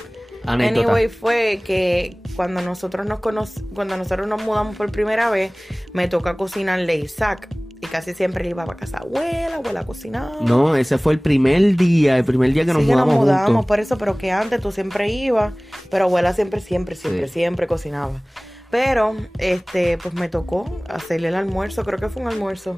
Anécdota. Anyway, fue que cuando nosotros nos conoc cuando nosotros nos mudamos por primera vez, me toca cocinarle Isaac. Y casi siempre iba para casa, abuela, abuela cocinaba. No, ese fue el primer día, el primer día que nos sí que nos mudamos mudamos, juntos. por eso, pero que antes tú siempre ibas, pero abuela siempre, siempre, siempre, Sí. siempre cocinaba. Pero, este, pues me tocó hacerle el almuerzo, creo que fue un almuerzo.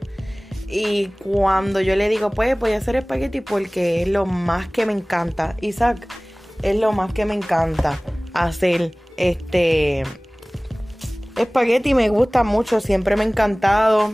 Y cuando yo le digo, pues voy a hacer espagueti porque es lo más que me encanta. Isaac, es lo más que me encanta hacer. Este espagueti me gusta mucho, siempre me ha encantado.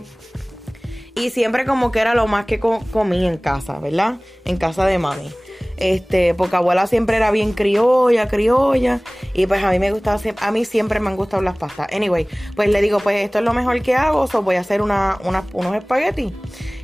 Y siempre como que era lo más que co- comí en casa, ¿verdad? En casa de mami. Este, porque abuela siempre era bien criolla, criolla. Y pues a mí me gustaba, a mí siempre me han gustado las pastas. Anyway, pues le digo, pues esto es lo mejor que hago, so voy a hacer una, una- unos espaguetis.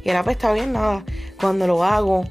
Y era pues está bien, nada. Cuando lo hago,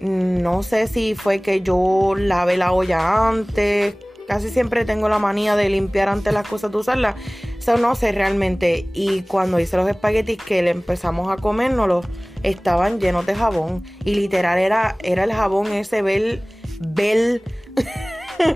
no sé si fue que yo lavé la olla antes. Casi siempre tengo la manía de limpiar antes las cosas de usarlas. Eso no sé realmente. Y cuando hice los espaguetis que le empezamos a comérnoslos, estaban llenos de jabón. Y literal era, era el jabón ese bel, bel,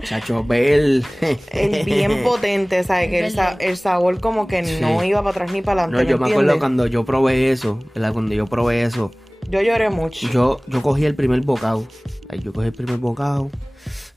Chacho, Bel. el bien potente, ¿sabes? Que el, sa- el sabor como que no iba para atrás ni para No, adelante. yo ¿me me acuerdo cuando yo probé eso, ¿verdad? Cuando yo probé eso, Yo lloré mucho. yo, yo cogí el primer bocado. Ay, yo cogí el primer bocado.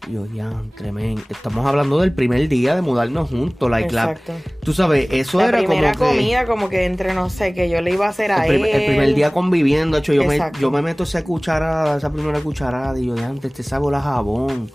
Yo, ya, tremendo. Estamos hablando del primer día de mudarnos juntos. Like, la- Exacto. tú sabes, eso la era primera como que... comida como que entre no sé que yo le iba a hacer a El, él el primer día conviviendo, hecho, yo me, yo me meto esa cucharada, esa primera cucharada, y yo de antes este sabor a jabón.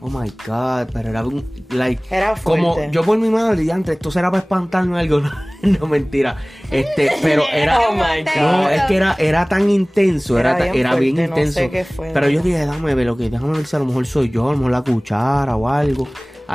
Oh my god, pero era un like Era como fuerte. yo por mi madre y antes esto será para espantarme o algo, no, mentira. Este, pero era Oh my God. No, es que era era tan intenso, era Era bien era bien, fuerte, no intenso. sé qué fue, pero yo dije, dame ver lo que déjame ver si a lo mejor soy yo, a lo mejor la cuchara o algo.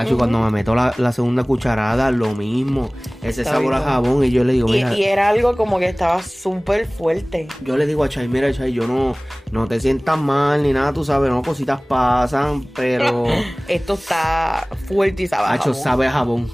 Yo cuando me meto la, la segunda cucharada, lo mismo, ese Está sabor a jabón y yo le digo, mira, y era algo como que estaba súper fuerte. Yo le digo a Chay, mira Chay, yo no, no te sientas mal ni nada, tú sabes, no, cositas pasan, pero esto está fuerte y sabe a jabón. sabe a jabón.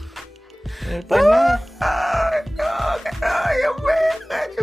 Y pues nada,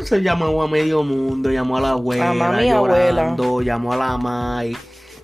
Se llamó a medio mundo, llamó a la abuela, A llorando, llamó a la mai,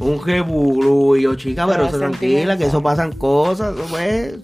un jebulú, y yo, chica, pero tranquila, que eso pasan cosas, pues.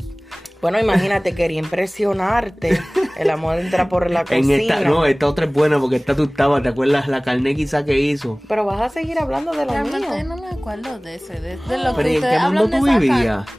bueno imagínate quería impresionarte el amor entra por la En cocina esta, no, esta otra es buena porque esta tú estabas, ¿te acuerdas la carne quizá que hizo? pero vas a seguir hablando de lo Realmente mío no me acuerdo de ese, de, de lo Pero que ¿y en ustedes qué mundo tú vivías?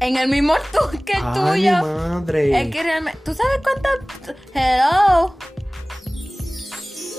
En el mismo tú que el Ay, tuyo. madre. Es que realmente. ¿Tú sabes cuántas. Hello?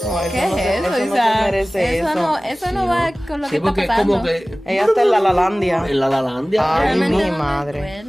No, eso ¿Qué no se- es eso, eso no se Isaac? merece eso, eso. no, eso Sí, no va con lo Sí, que está porque pasando. como que... ella está en la Lalandia En la Lalandia. Ay, mi madre.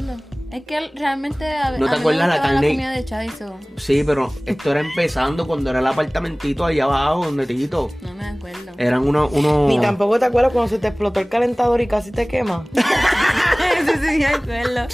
Es que realmente a, ¿No te a mí acuerdas me la carne? la comida de Chaizo. Sí, pero esto era empezando cuando era el apartamentito allá abajo, donde Tito. No me acuerdo. Eran unos... unos... ni tampoco te acuerdas cuando se te explotó el calentador y casi te quema sí, sí, me acuerdo.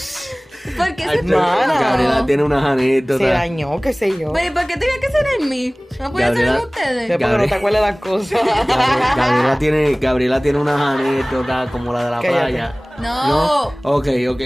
¿Por qué se Mano. Gabriela tiene unas se anécdotas. dañó qué sé yo Pero ¿y por qué tenía que ser en mí? ¿No podía ser en Gabriela- Sí, ustedes? porque no Gabriel. te acuerdas las cosas Gabriela, Gabriela tiene, Gabriela tiene unas anécdotas como la de la Cállate. playa. No. Ok, ok.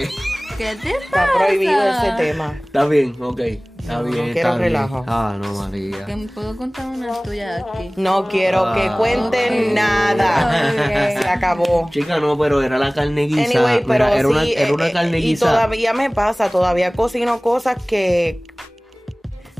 ¿Qué te está pasa? prohibido ese tema Está bien, ok. Está No, no bien, quiero está bien. relajo. Ah, no, María. Que puedo contar una tuya aquí. No quiero que Ah. cuenten nada. Ok. Se acabó. Chica, no, pero era la carne guisada. Anyway, pero Mira, era, una, sí, era una eh, carne eh, y guisada. todavía me pasa, todavía cocino cosas que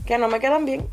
que no me quedan bien.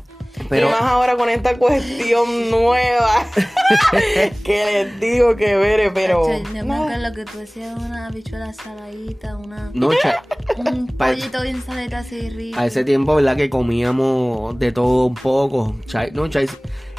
Pero- y más ahora con esta cuestión nueva que les digo que veré, pero Chacho, yo me nada. acuerdo que tú hacías una bichuela saladita, una, No, cha- un pollito bien saladito así rico. a ese tiempo, ¿verdad? Que comíamos de todo un poco. Chay, no, Chay,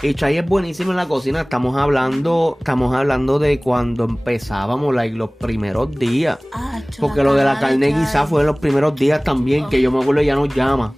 y Chay es buenísimo en la cocina. Estamos hablando, estamos hablando de cuando empezábamos, like, los primeros días. Ah, Porque lo de la carne guisada fue en los primeros días también, que yo me acuerdo ya nos llama.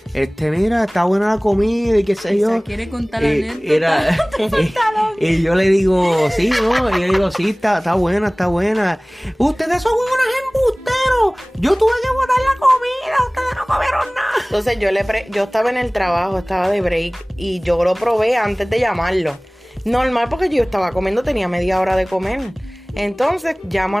Este, mira, está buena la comida y qué sé yo. Se quiere contar la era- y, y yo le digo, sí, ¿no? Y yo le digo, sí, está, está buena, está buena. Ustedes son unos embusteros. Yo tuve que botar la comida, ustedes no comieron nada. Entonces yo le pre- yo estaba en el trabajo, estaba de break y yo lo probé antes de llamarlo. Normal porque yo estaba comiendo, tenía media hora de comer. Entonces llamo a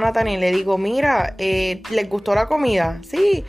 Nathan y le digo, mira, eh, ¿les gustó la comida? Sí.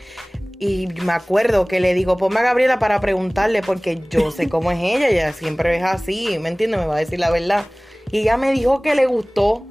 Y me acuerdo que le digo, ponme a Gabriela para preguntarle porque yo sé cómo es ella, ella siempre es así, ¿me entiendes? Me va a decir la verdad. Y ella me dijo que le gustó.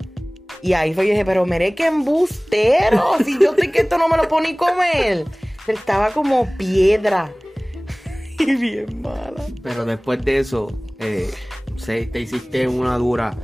Y ahí fue, yo dije, pero mire qué embustero, si yo sé que esto no me lo pone comer. Estaba como piedra. Y bien mala. Pero después de eso, eh, se- te hiciste una dura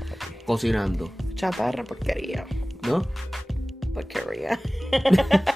cocinando, Chatarra, porquería. ¿no? Porquería.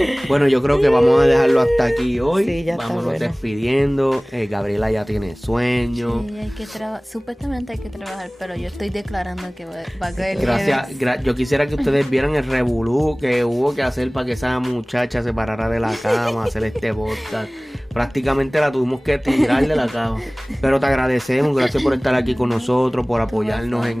Bueno, yo creo que vamos a dejarlo hasta aquí hoy. Sí, ya está Vámonos bueno. despidiendo. Eh, Gabriela ya tiene sueño. Sí, hay que traba- supuestamente hay que trabajar, pero yo estoy declarando que va, va a caer. Gracias. gra- yo quisiera que ustedes vieran el revolú que hubo que hacer para que esa muchacha se parara de la cama, hacer este podcast. Prácticamente la tuvimos que tirar de la cama. Pero te agradecemos, gracias por estar aquí con nosotros, por apoyarnos en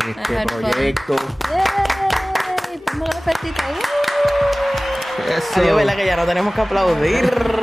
este proyecto. Ofertita. Eso. Adiós, ¿verdad? Que ya no tenemos que aplaudir.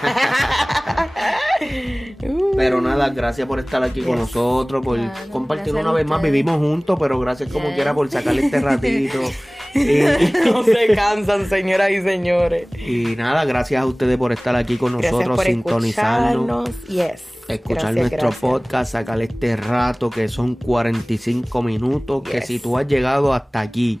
Pero nada, gracias por estar aquí con nosotros, por Claro, compartir una vez más. Vivimos juntos, pero gracias como Yes. quiera por sacarle este ratito. y, no se cansan, señoras y señores. y nada, gracias a ustedes por estar aquí con Gracias nosotros, por sintonizarnos. Yes. Escuchar Gracias, nuestro gracias. podcast, sacarle este rato que son 45 minutos. Que si tú has llegado hasta aquí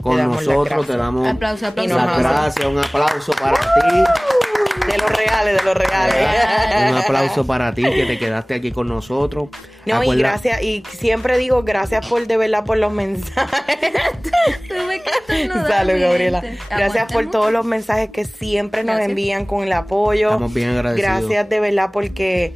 con Te damos las nosotros, te gracias. damos Aplauso, las gracias. Un aplauso para ti. De los reales, de los reales. Un aplauso para ti que te quedaste aquí con nosotros. No, y gracias, y siempre digo gracias por de verdad por los mensajes. Tuve que Salud, Gabriela. Gracias por todos los mensajes que siempre nos Gracias. envían con el apoyo. Estamos bien agradecidos. Gracias de verdad porque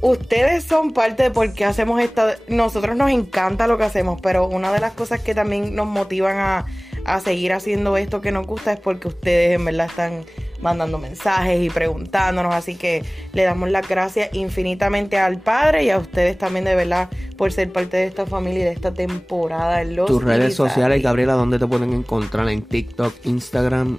ustedes son parte de por qué hacemos esta. Nosotros nos encanta lo que hacemos, pero una de las cosas que también nos motivan a, a seguir haciendo esto que nos gusta es porque ustedes en verdad están mandando mensajes y preguntándonos. Así que le damos las gracias infinitamente al Padre y a ustedes también de verdad por ser parte de esta familia y de esta temporada. en Los Tus redes sociales, Gabriela, ¿dónde te pueden encontrar? En TikTok, Instagram,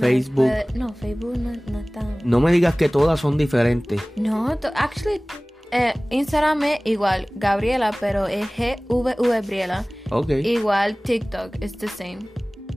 Facebook. puede- no, Facebook no, no está. No me digas que todas son diferentes. No, to- actually, eh, Instagram es igual, Gabriela, pero es GVV Briela. Ok. Igual TikTok, it's the same.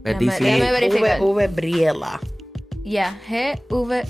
Betty, Déjame- sí. déjame verificar. VV Briela. Ya, GVV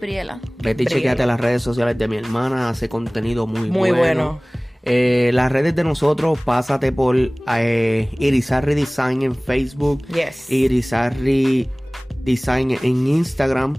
Briela. Vete y Briela. chequeate las redes sociales de mi hermana, hace contenido muy, Muy bueno. bueno. Eh, las redes de nosotros, pásate por eh, Irizarry Design en Facebook, Yes. Irizarry Design en Instagram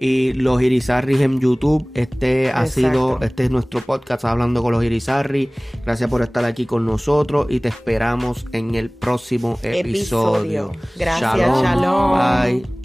y los Irizarry en YouTube. Este ha Exacto. sido, este es nuestro podcast hablando con los Irizarry. Gracias por estar aquí con nosotros y te esperamos en el próximo episodio. Episodio. Gracias, shalom. Bye.